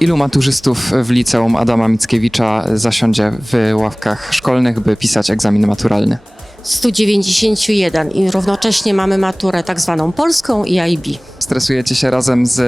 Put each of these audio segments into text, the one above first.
Ilu maturzystów w liceum Adama Mickiewicza zasiądzie w ławkach szkolnych, by pisać egzamin maturalny? 191 i równocześnie mamy maturę tak zwaną polską i IB. Stresujecie się razem z,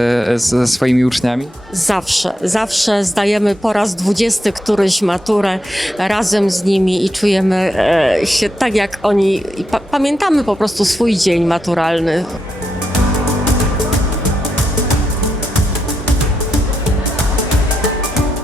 ze swoimi uczniami? Zawsze, zawsze zdajemy po raz dwudziesty któryś maturę razem z nimi i czujemy e, się tak jak oni. Pa- pamiętamy po prostu swój dzień maturalny.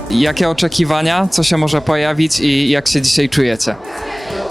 Jakie oczekiwania, co się może pojawić i jak się dzisiaj czujecie?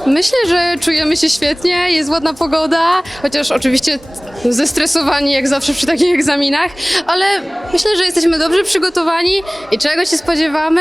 Myślę, że czujemy się świetnie, jest ładna pogoda, chociaż oczywiście zestresowani jak zawsze przy takich egzaminach, ale myślę, że jesteśmy dobrze przygotowani i czego się spodziewamy?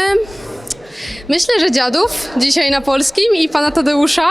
Myślę, że dziadów dzisiaj na polskim i pana Tadeusza.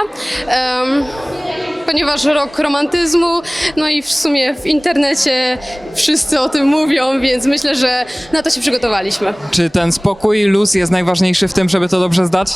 em, Ponieważ rok romantyzmu, no i w sumie w internecie wszyscy o tym mówią, więc myślę, że na to się przygotowaliśmy. Czy ten spokój, luz jest najważniejszy w tym, żeby to dobrze zdać?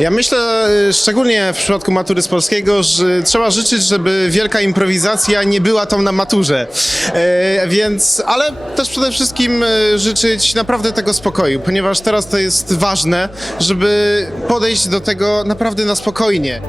Ja myślę, y, szczególnie w przypadku matury z polskiego, że trzeba życzyć, żeby wielka improwizacja nie była tam na maturze. E, więc, ale też przede wszystkim e, życzyć naprawdę tego spokoju, ponieważ teraz to jest ważne, żeby podejść do tego naprawdę na spokojnie.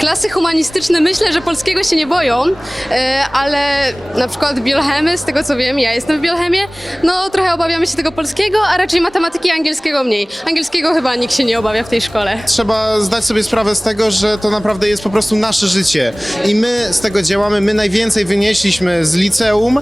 Klasy humanistyczne myślę, że polskiego się nie boją, e, ale na przykład biochemy, z tego co wiem, ja jestem w biochemie, no trochę obawiamy się tego polskiego, a raczej matematyki i angielskiego mniej. Angielskiego chyba nikt się nie obawia w tej szkole. Trzeba zdać sobie sprawę z tego, że to naprawdę jest po prostu nasze życie i my z tego działamy, my najwięcej wynieśliśmy z liceum,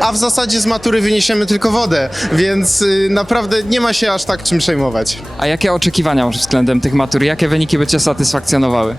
a w zasadzie z matury wyniesiemy tylko wodę, więc y, naprawdę nie ma się aż tak czym przejmować. A jakie oczekiwania może względem tych matur? Jakie wyniki by cię satysfakcjonowały?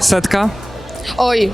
Setka? Oj,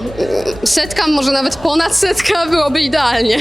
setka, może nawet ponad setka byłoby idealnie.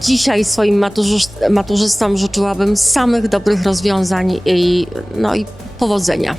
Dzisiaj swoim maturzyst- maturzystom życzyłabym samych dobrych rozwiązań i, no i powodzenia.